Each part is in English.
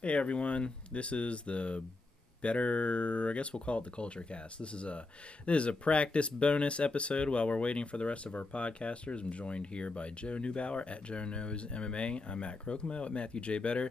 Hey everyone, this is the better I guess we'll call it the culture cast. This is a this is a practice bonus episode while we're waiting for the rest of our podcasters. I'm joined here by Joe Neubauer at Joe Knows MMA. I'm Matt Crocomo at Matthew J. Better,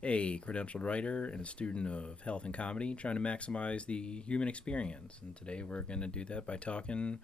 a credentialed writer and a student of health and comedy, trying to maximize the human experience. And today we're gonna do that by talking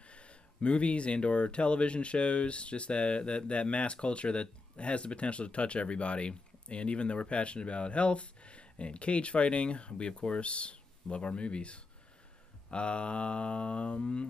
movies and or television shows, just that, that, that mass culture that has the potential to touch everybody. And even though we're passionate about health and cage fighting, we of course love our movies. Um,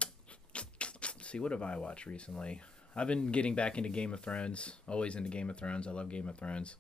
let's see, what have I watched recently? I've been getting back into Game of Thrones. Always into Game of Thrones. I love Game of Thrones.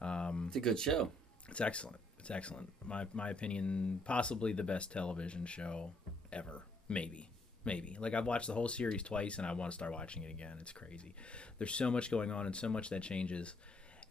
Um, It's a good show. it's excellent. It's excellent. My my opinion, possibly the best television show ever. Maybe. Maybe. Like I've watched the whole series twice and I want to start watching it again. It's crazy. There's so much going on and so much that changes.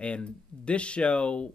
And this show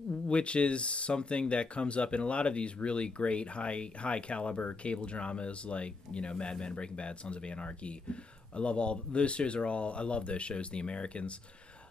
which is something that comes up in a lot of these really great high high caliber cable dramas like, you know, Mad Men, Breaking Bad, Sons of Anarchy. I love all those shows are all I love those shows, The Americans.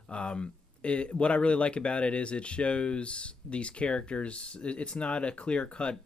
Um, it, what I really like about it is it shows these characters. It's not a clear cut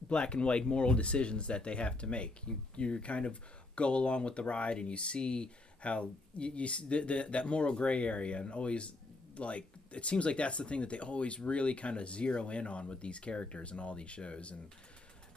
black and white moral decisions that they have to make. You you kind of go along with the ride and you see how you, you see the, the, that moral gray area and always like it seems like that's the thing that they always really kind of zero in on with these characters and all these shows and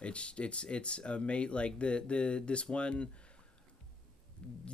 it's it's it's a mate like the the this one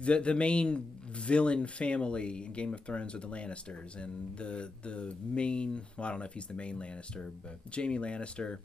the the main villain family in Game of Thrones are the Lannisters, and the the main well, I don't know if he's the main Lannister, but Jamie Lannister,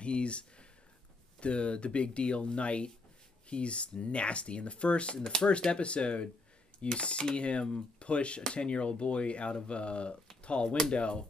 he's the the big deal knight. He's nasty. In the first in the first episode, you see him push a ten year old boy out of a tall window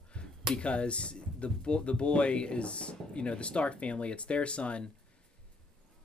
because the bo- the boy is you know the Stark family. It's their son.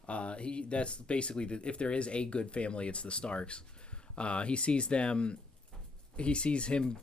Uh, he that's basically the, if there is a good family, it's the Starks. Uh, he sees them. He sees him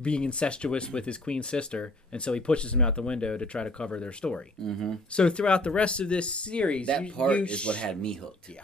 being incestuous with his queen sister, and so he pushes him out the window to try to cover their story. Mm-hmm. So throughout the rest of this series, That you- part you is what had me hooked. yeah.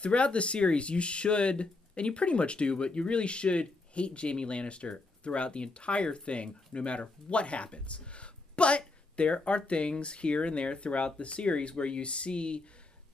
Throughout the series, you should, and you pretty much do, but you really should hate Jamie Lannister throughout the entire thing, no matter what happens. But there are things here and there throughout the series where you see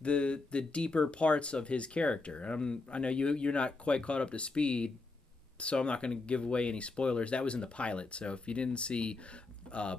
the the deeper parts of his character. Um, I know you you're not quite caught up to speed, so I'm not going to give away any spoilers. That was in the pilot, so if you didn't see uh,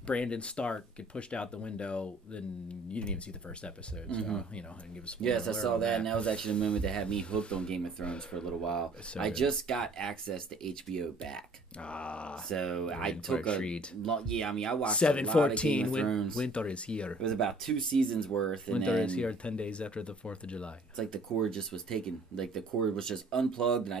Brandon Stark get pushed out the window, then you didn't even see the first episode. So Mhm. you know, I didn't give a spoiler. Yes, I saw on that, and that was actually the moment that had me hooked on Game of Thrones for a little while. So I just got access to HBO back, Ah, so I took a, treat. lo- yeah. I mean, I watched seven a lot of Game fourteen. Win- Thrones. winter is here. It was about two seasons worth, and Winter then is here. Ten days after the Fourth of July. it's like the cord just was taken, like the cord was just unplugged, and I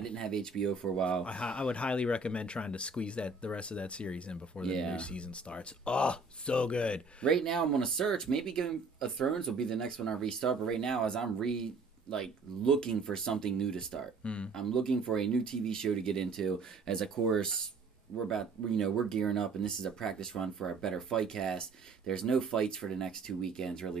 didn't have HBO for a while. I, I would highly recommend trying to squeeze that the rest of that series in before the Yeah. new season starts. Oh, so good. Right now, I'm on a search. Maybe Game of Thrones will be the next one I restart. But right now, as I'm re like looking for something new to start, Hmm. I'm looking for a new TV show to get into. As of course, we're about you know we're gearing up, and this is a practice run for our better fight cast. There's no fights for the next two weekends really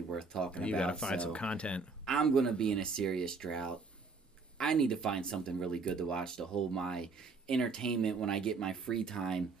worth talking You about. gotta find so some content. I'm gonna be in a serious drought. I need to find something really good to watch to hold my entertainment when I get my free time.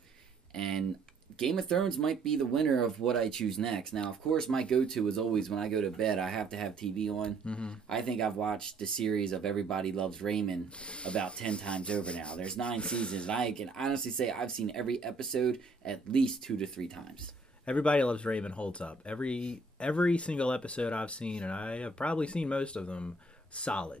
And Game of Thrones might be the winner of what I choose next. Now, of course, my go-to is always when I go to bed, I have to have TV on. hmm I think I've watched the series of Everybody Loves Raymond about 10 times over now. There's nine seasons, and I can honestly say I've seen every episode at least two to three times. Everybody loves Raymond holds up. Every every single episode I've seen, and I have probably seen most of them, solid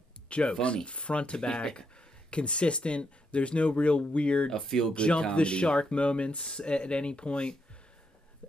jokes, Funny. front to back, consistent. There's no real weird jump comedy. the shark moments at, at any point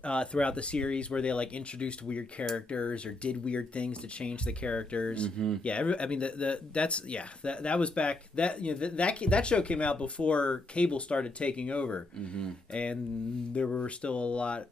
uh, throughout the series where they like introduced weird characters or did weird things to change the characters. Mhm. Yeah, every, I mean the, the that's yeah that that was back that you know that that that show came out before cable started taking over hmm and there were still a lot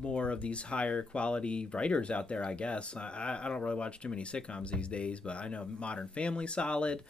more of these higher quality writers out there. I guess I- I don't really watch too many sitcoms these days, but I know Modern Family solid,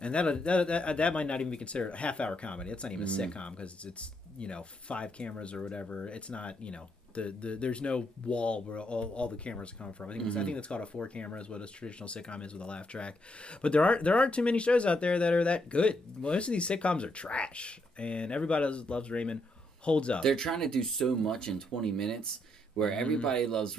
and that that that, that might not even be considered a half hour comedy. It's not even Mhm. a sitcom because it's, it's you know five cameras or whatever. It's not you know. The, the, there's no wall where all, all the cameras are coming from. I think it's, I think that's called a four cameras, what a traditional sitcom is with a laugh track. But there aren't there aren't too many shows out there that are that good. Most of these sitcoms are trash, and everybody loves, Raymond holds up. They're trying to do so much in 20 minutes where Mm-hmm. everybody loves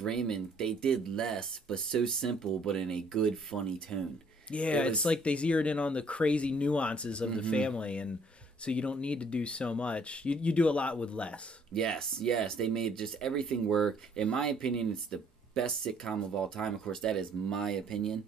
Raymond. They did less, but so simple, but in a good, funny tone. Yeah, It it's like they zeroed in on the crazy nuances of the Mhm. family, and so you don't need to do so much. You you do a lot with less. Yes, yes, they made just everything work. In my opinion, it's the best sitcom of all time. Of course, that is my opinion.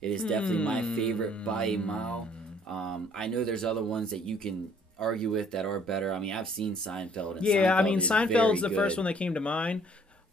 It is definitely my favorite by a mile. Hmm. Um, I know there's other ones that you can argue with that are better. I mean, I've seen Seinfeld. And Yeah, I Seinfeld mean is Seinfeld's the very first one that came to mind.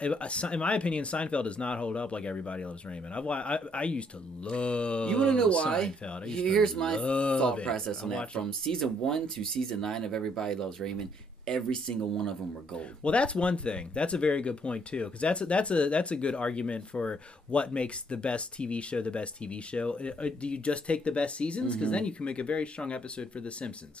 Uh, In my opinion, Seinfeld does not hold up like Everybody Loves Raymond. I've, I I used to love. You want to know why? Seinfeld. I used to Here's my thought it. process on I that. it From season one to season nine of Everybody Loves Raymond, every single one of them were gold. Well, that's one thing. That's a very good point too, because that's a, that's a that's a good argument for what makes the best TV show the best TV show. Uh, uh, Do you just take the best seasons? Because Mhm. then you can make a very strong episode for The Simpsons.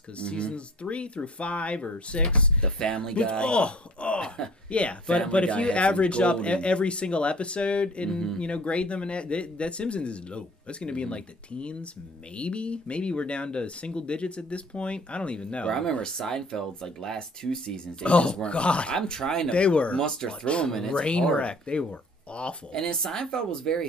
Because Mhm. seasons three through five or six, The Family Guy. oh, oh, yeah. But Family but if Guy you some average up e- golden- every single episode and Mhm. you know grade them, and that, that, that Simpsons is low. That's going to be in Mhm. like the teens, maybe. Maybe we're down to single digits at this point. I don't even know. Where I remember Seinfeld's like last two seasons. They Oh, just weren't. God. I'm trying to they were muster a through them, and it's train hard. wreck. They were awful. And then Seinfeld was very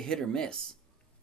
hit or miss.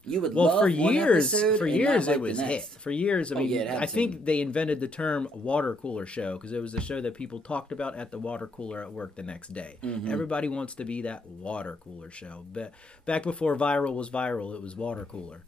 You would Well, love for one years, episode for years it was hit. For years, I Oh, mean, yeah, I think they invented the term water cooler show because it was the show that people talked about at the water cooler at work the next day. Mhm. Everybody wants to be that water cooler show. But back before viral was viral, it was water cooler,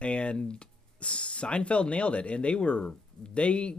and Seinfeld nailed it. And they were they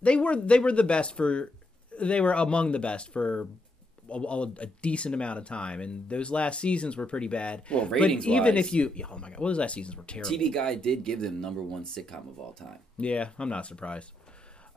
they were they were the best for they were among the best for a, a, decent amount of time. And those last seasons were pretty bad. Well, But ratings even wise, if you, oh my god, well, those last seasons were terrible. TV Guide did give them number one sitcom of all time. Yeah, I'm not surprised.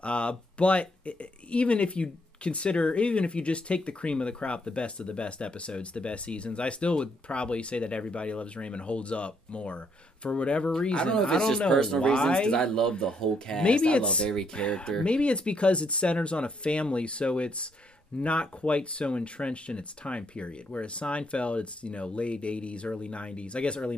Uh, but even if you consider, even if you just take the cream of the crop, the best of the best episodes, the best seasons, I still would probably say that Everybody Loves Raymond holds up more for whatever reason. I don't know if it's just personal reasons because I love the whole cast. Maybe I it's- love every character. Maybe it's because it centers on a family, so it's not quite so entrenched in its time period. Whereas Seinfeld, it's you know late '80s, early '90s. I guess early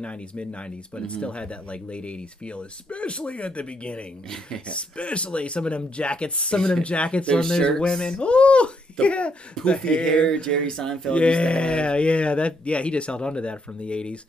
'90s, mid '90s, but it Mm-hmm. still had that like late '80s feel, especially at the beginning. Especially some of them jackets, some of them jackets on those women. Oh yeah, the Poofy hair, Jerry Seinfeld yeah, yeah, that yeah, he just held on to that from the '80s,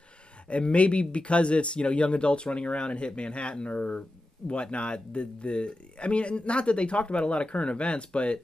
and maybe because it's you know young adults running around in hit Manhattan or whatnot. The the I mean, not that they talked about a lot of current events, but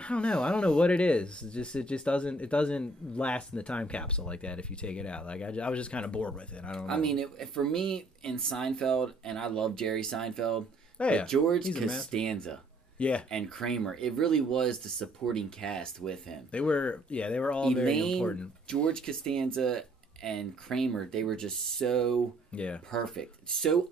I don't know. I don't know what it is. It just it just doesn't it doesn't last in the time capsule like that if you take it out. Like I, I was just kind of bored with it. I don't. know. I mean, it, for me in Seinfeld, and I love Jerry Seinfeld, Oh, yeah. but George He's. Costanza yeah, and Kramer, it really was the supporting cast with him. they were yeah they were all very important. George Costanza, and Kramer, they were just so Yeah. perfect, so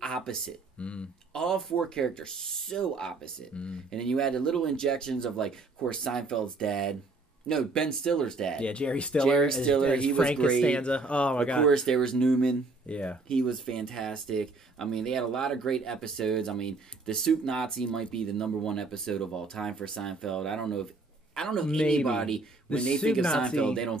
opposite. Mm, All four characters so opposite, mm. and then you add the little injections of like, of course, Seinfeld's dad. No, Ben Stiller's dad. Yeah, Jerry Stiller. Jerry Stiller, as he was great. Costanza. Oh my of god. course, there was Newman. Yeah. He was fantastic. I mean, they had a lot of great episodes. I mean, the Soup Nazi might be the number one episode of all time for Seinfeld. I don't know if I don't know if Maybe. anybody The when they think of Nazi- Seinfeld, they don't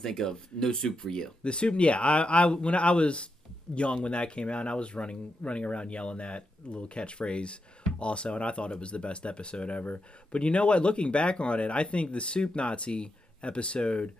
think of No Soup for You. The soup, yeah. I, I when I was young when that came out, and I was running running around yelling that little catchphrase also, and I thought it was the best episode ever. But you know what? Looking back on it, I think the soup Nazi episode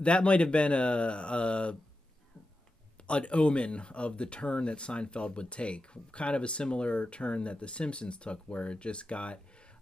that might have been a, a an omen of the turn that Seinfeld would take, kind of a similar turn that The Simpsons took, where it just got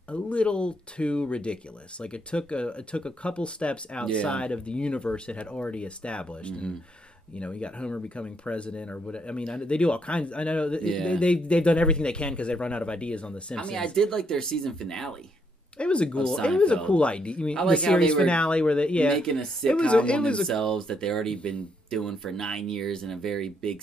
a little too ridiculous. Like it took a it took a couple steps outside of the universe it had already established, and you know, you got Homer becoming president or what. I mean, I, they do all kinds. I know Yeah. they, they they've done everything they can because they've run out of ideas on The Simpsons. I mean, I did like their season finale, it was a cool. It was a cool idea. You mean I like the how they series were finale where they yeah. making a sitcom was a- it on was a- themselves that they already been doing for nine years in a very big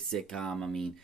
sitcom. I mean,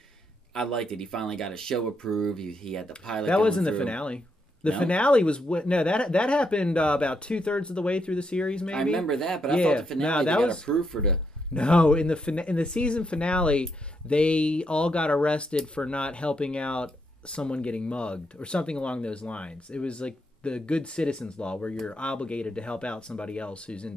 I liked it. He finally got a show approved. He, he had the pilot. That wasn't the finale. The No? finale was wh- no that that happened uh, about two thirds of the way through the series. Maybe I remember that, but I Yeah, thought the no, that was- approved for the. No, in the in the season finale, they all got arrested for not helping out someone getting mugged or something along those lines. It was like the good citizens law where you're obligated to help out somebody else who's in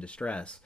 distress.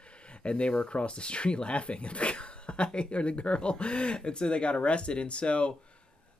And they were across the street laughing at the guy or the girl. And so they got arrested. And so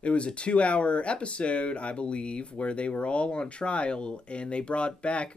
it was a two hour episode, I believe, where they were all on trial and they brought back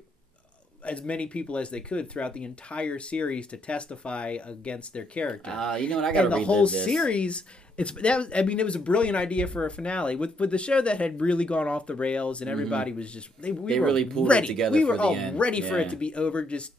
as many people as they could throughout the entire series to testify against their character. Uh, you know what? I got to and the whole this. series it's that was, I mean it was a brilliant idea for a finale with with the show that had really gone off the rails and everybody was just they, we Mm-hmm. They were really pulled it ready. together We for were the all end. ready for it Yeah. to be over. Just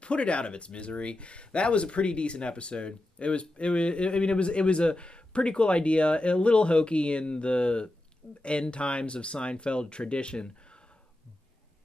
put it out of its misery. That was a pretty decent episode. It was it was I mean it was it was a pretty cool idea. A little hokey in the end times of Seinfeld tradition,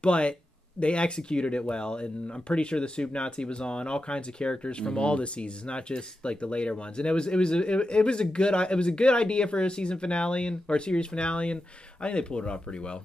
but they executed it well and i'm pretty sure the soup nazi was on all kinds of characters from all Mm-hmm. the seasons not just like the later ones and it was it was a, it, it was a good it was a good idea for a season finale and or a series finale and i think they pulled it off pretty well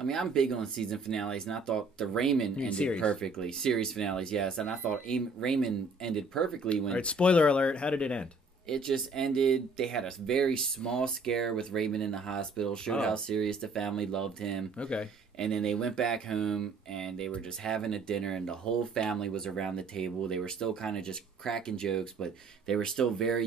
I mean, I'm big on season finales, and I thought the Raymond ended series. perfectly. Series finales, yes, and I thought Aim- Raymond ended perfectly when all right spoiler alert how did it end it just ended. They had a very small scare with Raymond in the hospital, showed Oh. how serious the family loved him, okay and then they went back home and they were just having a dinner, and the whole family was around the table. They were still kind of just cracking jokes, but they were still very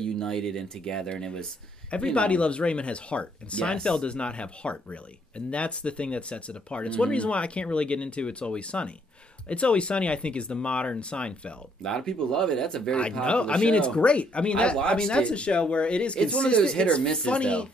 united and together, and it was. everybody know. loves raymond has heart and Yes. seinfeld does not have heart really and that's the thing that sets it apart it's one Mm-hmm. reason why i can't really get into it's always sunny it's always sunny i think is the modern seinfeld A lot of people love it. That's a very I know. I mean, it's great. I mean, that, I, watched mean, that's it. a show where it is. It's one of those hit or misses, funny. though.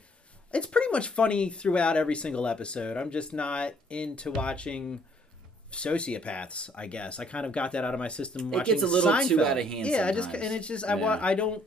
It's pretty much funny throughout every single episode. I'm just not into watching sociopaths. I guess I kind of got that out of my system. It Watching gets a little too Seinfeld. out of hand Yeah, I just and it's just I want. I don't.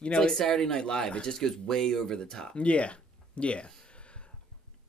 You It's know. like it- Saturday Night Live. It just goes way over the top. yeah, yeah.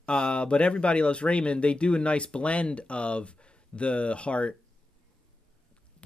Uh, but everybody loves Raymond. They do a nice blend of the heart,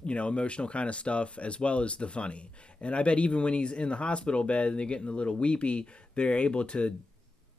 you know, emotional kind of stuff as well as the funny. And I bet even when he's in the hospital bed and they're getting a little weepy, they're able to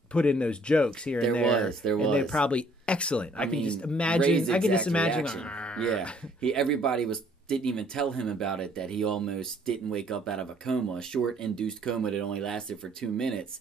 put in those jokes here There and there. was, there and they're probably excellent. I, can just imagine. I can just imagine. "Arr." Yeah, he everybody was didn't even tell him about it that he almost didn't wake up out of a coma, a short induced coma that only lasted for two minutes.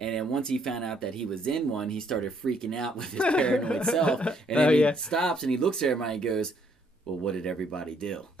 And then once he found out that he was in one, he started freaking out with his paranoid self. And then Oh, he yeah. stops and he looks at everybody and goes, "Well, what did everybody do?"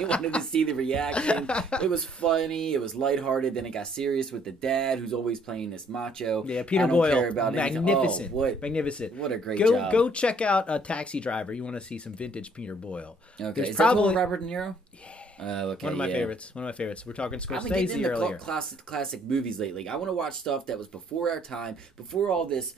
he wanted to see the reaction. It was funny. It was lighthearted. Then it got serious with the dad, who's always playing this macho. Yeah, Peter Boyle, care about anything. magnificent, Oh, what magnificent. what a great Go job. go check out a Taxi Driver. You want to see some vintage Peter Boyle. Okay, There's is that probably- with Robert De Niro? Yeah. Oh, okay. One of my yeah. favorites. One of my favorites. We're talking Scorsese I've been getting into earlier. classic classic movies lately. I want to watch stuff that was before our time, before all this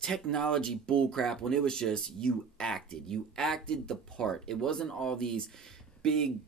technology bullcrap. When it was just you acted, you acted the part. It wasn't all these big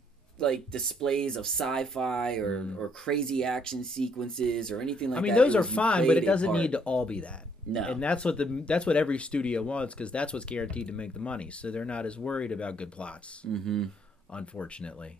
like displays of sci-fi or, or crazy action sequences or anything like that. I mean, that. those are fine, but it doesn't need to all be that. No. And that's what the that's what every studio wants because that's what's guaranteed to make the money. So they're not as worried about good plots, hmm unfortunately.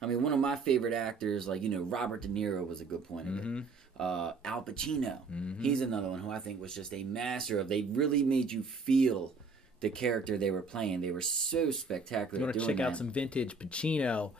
I mean, one of my favorite actors, like you know, Robert De Niro was a good point Mm-hmm. Uh, Al Pacino, he's another one who I think was just a master of. They really made you feel the character they were playing. They were so spectacular. You want to check out some vintage Pacino,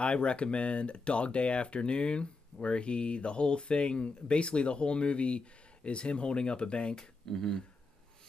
I recommend Dog Day Afternoon, where he the whole thing, basically the whole movie, is him holding up a bank. hmm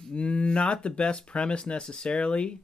Not the best premise necessarily,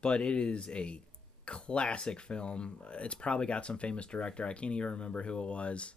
but it is a classic film. It's probably got some famous director. I can't even remember who it was.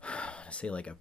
I say like a,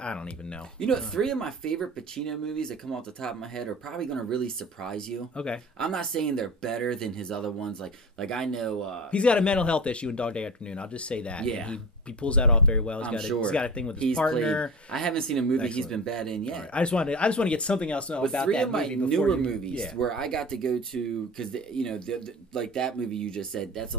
I don't even know. You know, three of my favorite Pacino movies that come off the top of my head are probably going to really surprise you. Okay, I'm not saying they're better than his other ones. Like, like I know. Uh, he's got a mental health issue in Dog Day Afternoon. I'll just say that. Yeah. And he he pulls that off very well. He's I'm got a, sure he's got a thing with his he's partner. played. I haven't seen a movie he's been bad in yet. Right, I just wanted I just want to get something else But about three that of my movie newer you- movies Yeah. where I got to go to because you know the, the, like that movie you just said that's a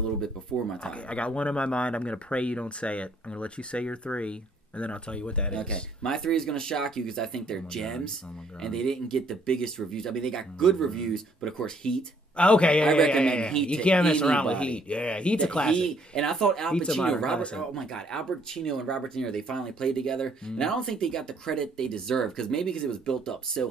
little bit before my time. Okay, I got one in my mind. I'm gonna pray you don't say it. I'm gonna let you say your three, and then I'll tell you what that is. Okay, my three is gonna shock you because I think they're Oh my God, gems, oh my God. and they didn't get the biggest reviews. I mean, they got oh good reviews, but of course, Heat. Oh, Okay, yeah, I yeah, yeah, recommend yeah, yeah. Heat You to can't mess around with anybody. Heat. Yeah, Heat's a classic. he- and I thought Al Heat's a Pacino, modern Robert. classic. Oh my God, Albert Pacino and Robert De Niro. They finally played together, and I mm. don't think they got the credit they deserve because maybe because it was built up so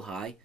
high.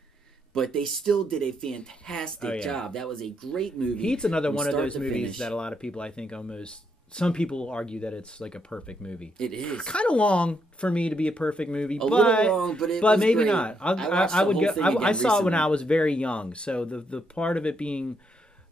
But they still did a fantastic Oh, yeah. job. That was a great movie. Heat's another from one of start those to movies finish. that a lot of people I think almost. Some people argue that it's like a perfect movie. It is. Kind of long for me to be a perfect movie, A but long, but but maybe great. not. I, I, I would go. I, I saw it when. I was very young, so the the part of it being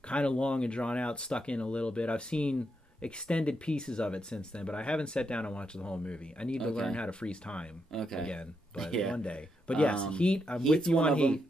kind of long and drawn out stuck in a little bit. I've seen extended pieces of it since then, but I haven't sat down and watched the whole movie. I need to learn how to freeze time Okay. again, but Yeah. one day. But yes, Um, Heat. I'm with you on of 'em.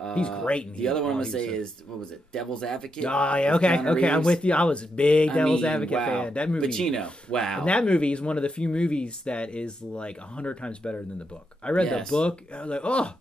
Uh, He's great in The other one I'm Oh, gonna say is what was it? Devil's Advocate. Oh, yeah, okay, Keanu okay, I'm with you. I was a big I Devil's mean, Advocate wow. fan. That movie, Pacino. Wow. and that movie is one of the few movies that is like a hundred times better than the book. I read Yes. the book. I was like, oh,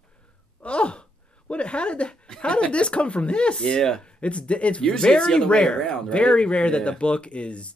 oh, what? How did that, how did this come from this? yeah. It's it's Usually it's very the other way rare, around, right? very rare that Yeah. the book is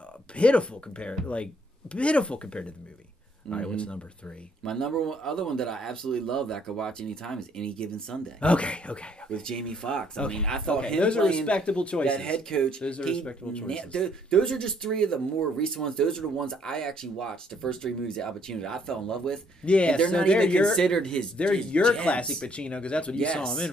uh, pitiful compared, like pitiful compared to the movie. All right, Mm-hmm. what's number three? My number one other one that I absolutely love that I could watch anytime is Any Given Sunday Okay, okay, with Jamie Foxx. I okay. mean, I thought okay. him those are playing respectable choices. that head coach. Those are he respectable na- choices. tho- those are just three of the more recent ones. Those are the ones I actually watched. The first three movies that Al Pacino that I fell in love with. yeah, And they're so not they're even your, considered his. they're his your gems. classic Pacino because that's what you saw Yes. him in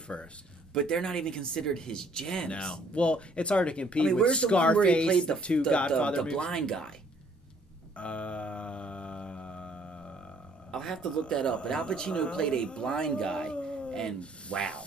first. but they're not even considered his gems. No, well, it's hard to I compete mean, with where's the one where he Scarface, played the, the two the, Godfather the, the movies. blind guy? Uh, I'll have to look that up. But Al Pacino played a blind guy, and wow,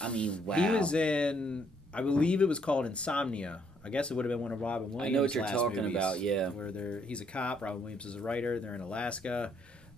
I mean, wow. He was in, I believe it was called Insomnia. I guess it would have been one of Robin Williams. I know what you're talking movies, about, yeah. where they're he's a cop. Robin Williams is a writer. They're in Alaska.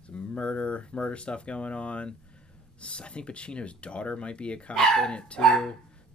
Some murder, murder stuff going on. I think Pacino's daughter might be a cop in it too.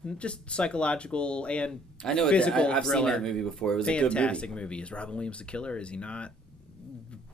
Mm, just psychological and I know physical I, I've seen thriller. that movie before. It was a fantastic movie. movie. Is Robin Williams the killer? Is he not?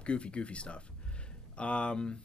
Goofy, goofy stuff. Um.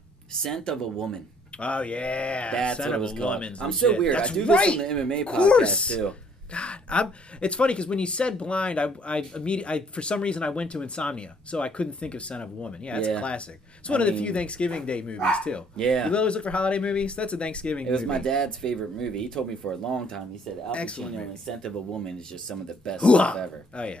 Scent of a Woman. Oh yeah, That's Son what it of was a called. I'm so legit. weird. That's I do right. this on the MMA podcast too. God, I'm, it's funny because when you said blind, I, I immediately, I, for some reason, I went to Insomnia, so I couldn't think of Son of a Woman. Yeah, it's Yeah. a classic. It's one I of the mean- few Thanksgiving Day movies too. Yeah. You always look for holiday movies. That's a Thanksgiving. Movie. It was movie. my dad's favorite movie. He told me for a long time. He said Al Pacino and Scent of a Woman is just some of the best Hoo-ha! stuff ever. Oh yeah.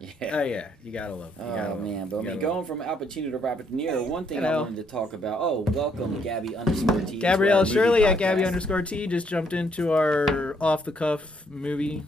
Yeah. Oh yeah. You gotta love. You gotta Oh love. man, but I mean, going from Al Pacino to Robert De Niro, one thing I wanted to talk about. Oh, welcome Gabby underscore T. Gabrielle Shirley at Gabby underscore T just jumped into our off the cuff movie,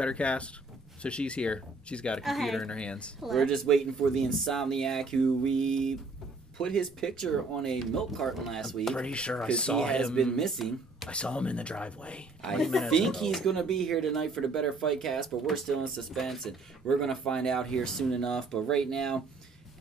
better cast. So she's here. She's got a computer hey. in her hands. Hello. We're just waiting for the Insomniac who we put his picture on a milk carton last week Pretty sure I because he saw has him. been missing. I saw him in the driveway. I 20 minutes think ago. he's going to be here tonight for the Better Fight cast, but we're still in suspense and we're going to find out here soon enough. But right now,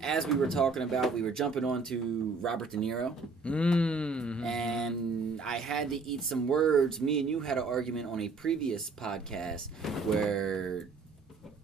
as we were talking about, we were jumping on to Robert De Niro, Mm. and I had to eat some words. Me and you had an argument on a previous podcast where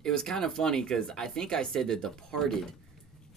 it was kind of funny because I think I said The Departed,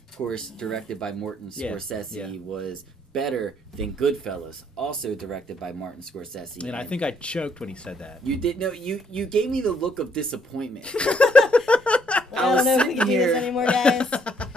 of course, directed by Martin Scorsese, yeah. was better than Goodfellas, also directed by Martin Scorsese. And I think I choked when he said that. You did no. You you gave me the look of disappointment. I was don't know if we sitting can do this anymore, guys.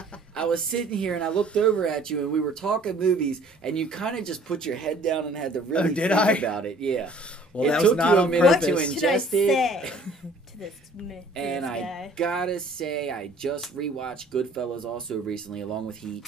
I was sitting here and I looked over at you and we were talking movies and you kind of just put your head down and had to really Oh, did think I? about it. Yeah. Well, It that took was not you a on minute purpose. to What I ingest it. say to this, myth, to And this I gotta say, I just rewatched Goodfellas also recently, along with Heat,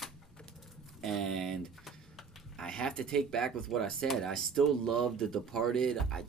and I have to take back with what I said. I still love The Departed. I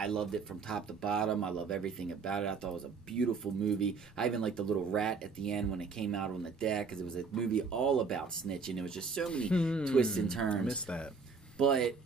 I loved it from top to bottom. I love everything about it. I thought it was a beautiful movie. I even liked the little rat at the end when it came out on the deck because it was a movie all about snitching. It was just so many twists and Hmm, I turns. missed that. But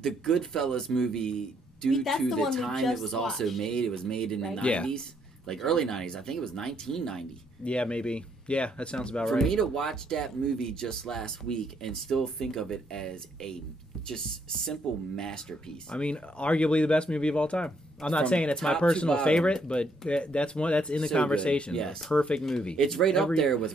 the Goodfellas movie, due Wait, to the the, time it just was also made, it was made in Right. the Yeah. 90s, like early 90s. I think it was 1990. Yeah, maybe. Yeah, that sounds about For right. For me to watch that movie just last week and still think of it as a just simple masterpiece. I mean, arguably the best movie of all time. I'm not From saying it's my personal favorite, but that's one that's in the So good, conversation. yes. A perfect movie. It's right Every- up there with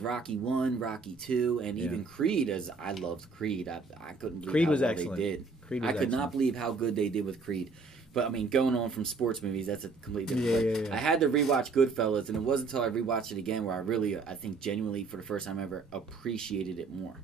Rocky One, Rocky Two, and Yeah. even Creed. As I loved Creed, I, I couldn't believe Creed how was excellent. they did. Creed was I could not believe how good they did with Creed. But I mean, going on from sports movies, that's a completely different. Yeah, yeah, yeah. I had to rewatch Goodfellas, and it wasn't until I rewatched it again where I really, I think, genuinely, for the first time ever, appreciated it more.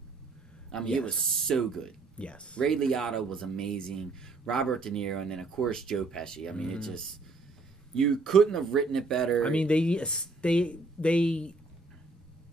I mean, it was so good. Yes. Ray Liotta was amazing. Robert De Niro, and then of course Joe Pesci. I mean, it Mhm. just you couldn't have written it better. I mean, they they they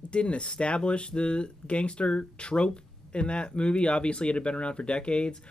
didn't establish the gangster trope in that movie. Obviously, it had been around for decades,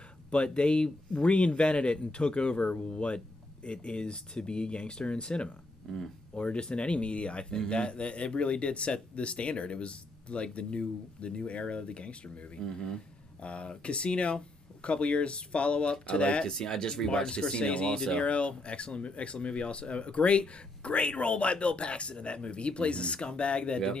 but they reinvented it and took over what it is to be a gangster in cinema, Mm. or just in any media. I think Mhm. that, that it really did set the standard. It was like the new the new era of the gangster movie. hmm Uh, Casino, a couple years follow up to I that. like Casino. I just Martin rewatched Casino Scorsese, also. De Niro, excellent, excellent movie. Also, a great, great role by Bill Paxton in that movie. He plays a scumbag that Yep. De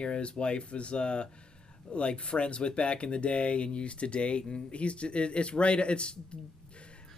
Niro's wife was uh, like friends with back in the day and used to date, and he's ju- it, it's right. It's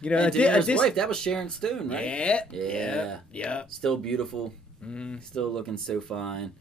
You know, and De Niro's dis- wife, that was Sharon Stone, right? yeah, Yeah. yeah. Still beautiful, Mm. still looking so fine.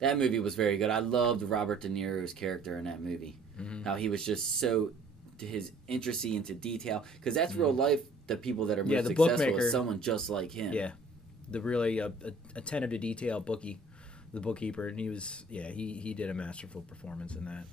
That movie was very good. I loved Robert De Niro's character in that movie. Mhm. How he was just so his intricacy into detail because that's real life. The people that are most. Yeah, the successful bookmaker. is someone just like him. Yeah, the really uh, attentive to detail bookie, the bookkeeper, and he was yeah he he did a masterful performance in that.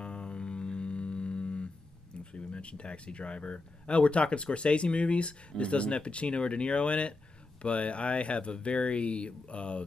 Um, let's see, we mentioned Taxi Driver. Oh, we're talking Scorsese movies. This Mhm. doesn't have Pacino or De Niro in it, but I have a very uh,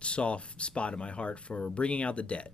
soft spot in my heart for Bringing Out the Dead.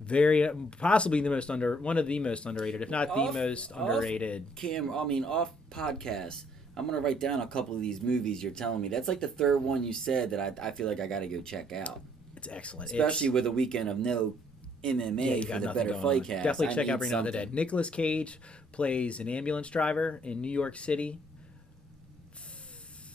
Very uh, possibly the most under one of the most underrated, if not the most underrated. Cam, I mean, off podcast. I'm gonna write down a couple of these movies you're telling me. That's like the third one you said that I, I feel like I got to go check out, It's excellent, especially It's- with a weekend of no MMA Yeah, for the Better Fight on. cast. Definitely I check out Bring Out the. Dead. Nicolas Cage plays an ambulance driver in New York City.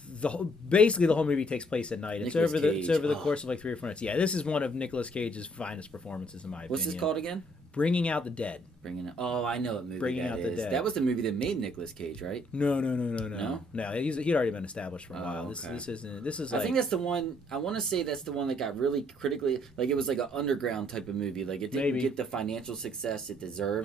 The whole, basically the whole movie takes place at night. It's Nicolas over the it's Cage, over the oh. course of like three or four nights. Yeah, this is one of Nicolas Cage's finest performances in my opinion. What's opinion. this called again? Bringing Out the Dead. Bringing. Out. Oh, I know what movie Bringing that Out the is. Dead. That was the movie that made Nicolas Cage, right? No, no, no, no, no, No? no. He's he'd already been established for a Oh, while. This okay. this isn't. This is I like think that's the one. I want to say that's the one that got really critically like it was like an underground type of movie. Like it didn't Maybe. get the financial success it deserved.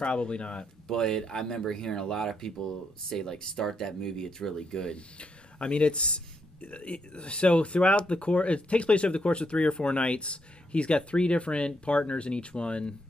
probably not. But I remember hearing a lot of people say like start that movie. It's really good. I mean, it's so throughout the course. It takes place over the course of three or four nights. He's got three different partners in each one,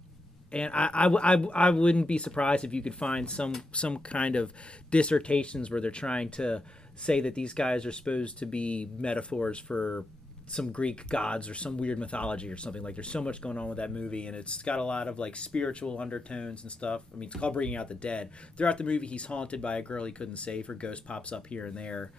and I I I wouldn't be surprised if you could find some some kind of dissertations where they're trying to say that these guys are supposed to be metaphors for some Greek gods or some weird mythology or something. Like there's so much going on with that movie, and it's got a lot of like spiritual undertones and stuff. I mean, it's called Bringing Out the Dead. Throughout the movie, he's haunted by a girl he couldn't save. Her ghost pops up here and there,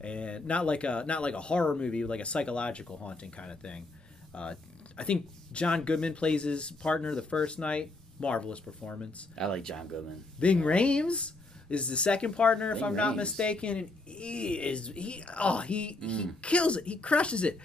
and not like a not like a horror movie, like a psychological haunting kind of thing. Uh, I think John Goodman plays his partner the first night. Marvelous performance. I like John Goodman. Ving Rhames is the second partner, if Ving I'm not Rhames. mistaken, and he is he oh he he Mm. kills it, he crushes it.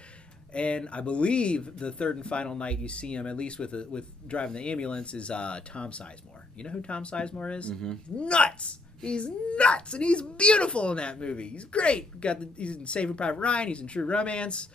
And I believe the third and final night you see him, at least with the, with driving the ambulance, is uh, Tom Sizemore. You know who Tom Sizemore is? Mhm. Nuts. He's nuts, and he's beautiful in that movie. He's great. Got the, he's in Saving Private Ryan. He's in True Romance.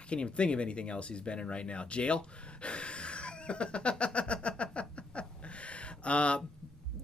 I can't even think of anything else he's been in right now. Jail. uh,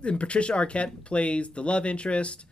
and Patricia Arquette plays the love interest.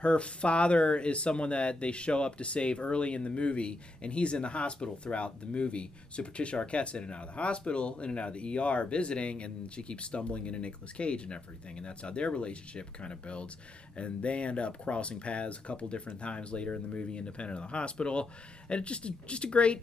Her father is someone that they show up to save early in the movie, and he's in the hospital throughout the movie. So Patricia Arquette's in and out of the hospital, in and out of the ER, visiting, and she keeps stumbling into Nicolas Cage and everything, and that's how their relationship kind of builds. And they end up crossing paths a couple different times later in the movie, independent of the hospital, and it's just a, just a great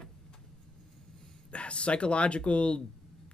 psychological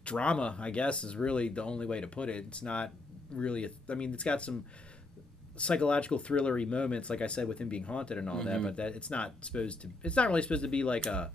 drama. I guess is really the only way to put it. It's not really. A, I mean, it's got some psychological thrillery moments, like I said, with him being haunted and all that. Mhm. But that it's not supposed to. It's not really supposed to be like a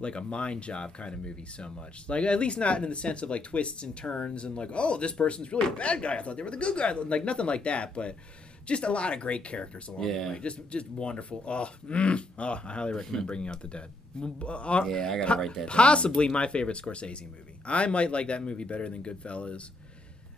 like a mind job kind of movie so much. Like at least not in the sense of like twists and turns and like oh this person's really a bad guy. I thought they were the good guy. Like nothing like that. But just a lot of great characters along Yeah. the way. Just just wonderful. Oh, mm, oh I highly recommend Bringing Out the Dead. Uh, Yeah, I gotta po- write that down. Possibly my favorite Scorsese movie. I might like that movie better than Goodfellas.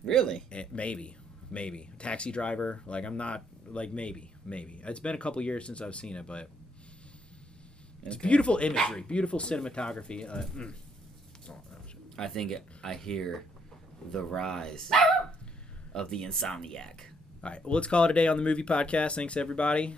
Really? Eh, maybe, maybe Taxi Driver. Like I'm not like maybe, maybe. It's been a couple years since I've seen it, but it's Okay. beautiful imagery, beautiful cinematography. Uh, mm. I think I hear the rise of the insomniac. All right, well, let's call it a day on the movie podcast. Thanks everybody.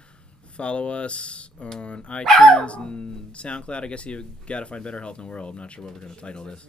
Follow us on iTunes and SoundCloud. I guess you got to find better health in the world. I'm not sure what we're going to title this.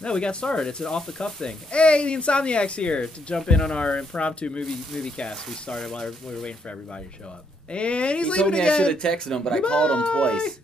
No, we got started. It's an off the cuff thing. Hey, the Insomniac's here to jump in on our impromptu movie movie cast we started while we were waiting for everybody to show up. And he's he leaving told me I should have texted him, but I called him twice.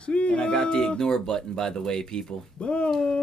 See And I got the ignore button, by the way, people. Bye.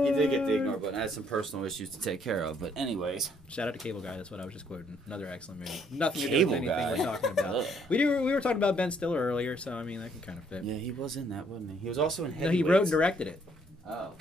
He did get the ignore button. I had some personal issues to take care of, but anyways. Shout out to Cable Guy. That's what I was just quoting. Another excellent movie. Nothing to do with anything Guy. we're talking about. We do. We were talking about Ben Stiller earlier, so I mean that can kind of fit. Yeah, he was in that, wasn't he? He was also in No, he wrote and directed it. Oh.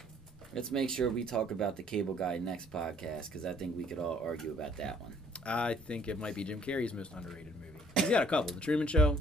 Let's make sure we talk about the cable guy next podcast because I think we could all argue about that one. I think it might be Jim Carrey's most underrated movie. He's got a couple. The Truman Show,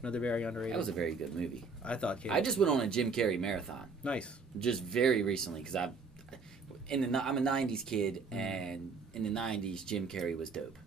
another very underrated. That was a very good movie. I thought. Cable I just went on a Jim Carrey marathon nice. just very recently because I, in the I'm a '90s kid and in the '90s, Jim Carrey was dope.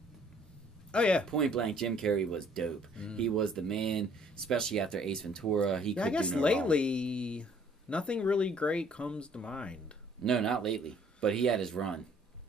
Oh yeah. Point blank, Jim Carrey was dope. Mm. He was the man, especially after Ace Ventura. He Yeah, I guess do no wrong. Lately, nothing really great comes to mind. No, not lately. But he had his run.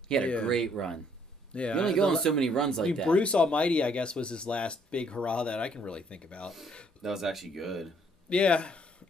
He had Yeah. a great run. Yeah, You only go on so many runs I like mean, that. Bruce Almighty, I guess, was his last big hurrah that I can really think about. That was actually good. Yeah,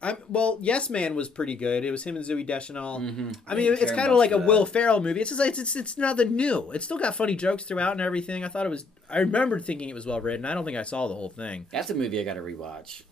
I'm well. Yes Man was pretty good. It was him and Zooey Deschanel. hmm I I mean, it's kind of like a that. Will Ferrell movie. It's just like, it's it's nothing new. It's still got funny jokes throughout and everything. I thought it was. I remembered thinking it was well written. I don't think I saw the whole thing. That's a movie I got to rewatch.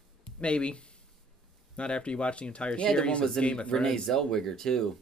Maybe. Not after you watch the entire Yeah, series the one was Game in Renee Zellweger too.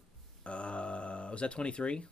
Uh, was that twenty three?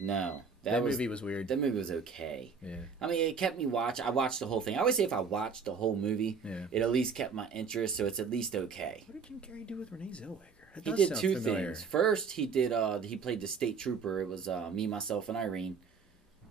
No, that, That, was movie was weird. that movie was okay. Yeah, I mean, it kept me watch. I watched the whole thing. I always say if I watched the whole movie, yeah. it at least kept my interest, so it's at least okay. What did Jim Carrey do with Renee Zellweger? That He did two familiar. things. First, he did. uh He played the state trooper. It was uh me, myself, and Irene.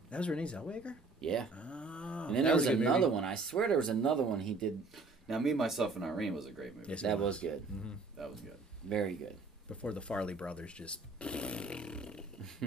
That was Renee Zellweger. Yeah. Oh, and then there was, a good movie. another one. I swear there was another one he did. Now, me, myself, and Irene was a great movie. Yes, that was. was good. Mhm. That was good. Very good. Before the Farrelly brothers just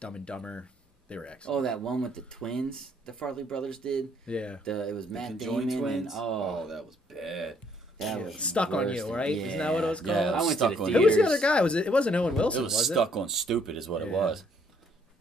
Dumb and Dumber, they were excellent. Oh, that one with the twins. The Farrelly brothers did. yeah. The it was The Matt conjoined Damon twins. and oh, that was bad. that was Stuck on You, than- right? Isn't that what it was Yeah. called? Yeah, I went to Stuck the on Who was the other guy? Was it? It wasn't Owen Wilson, it was, was stuck on stupid, is what it was.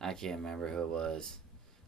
I can't remember who it was.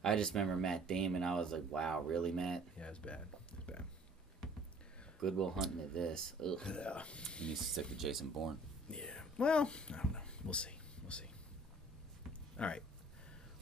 I just remember Matt Damon. I was like, wow, really, Matt? Yeah, it was bad. Good Will Hunting at this. Ugh. Yeah. He needs to stick with Jason Bourne. Yeah. Well, I don't know. We'll see. We'll see. All right.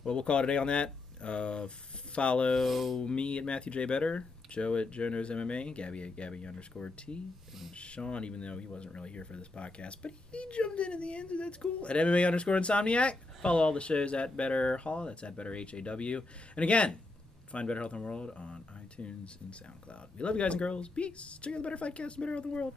Well, we'll call it a day on that. Uh, follow me at Matthew J. Better, Joe at Joe Knows MMA, Gabby at Gabby underscore T, and Sean, even though he wasn't really here for this podcast, but he jumped in at the end, so that's cool. At MMA underscore Insomniac. Follow all the shows at Better Hall. That's at Better H A W. And again, find Better Health in the World on iTunes and SoundCloud. We love you guys and girls. Peace. Check out the Better Fight Cast, Better Health in the World.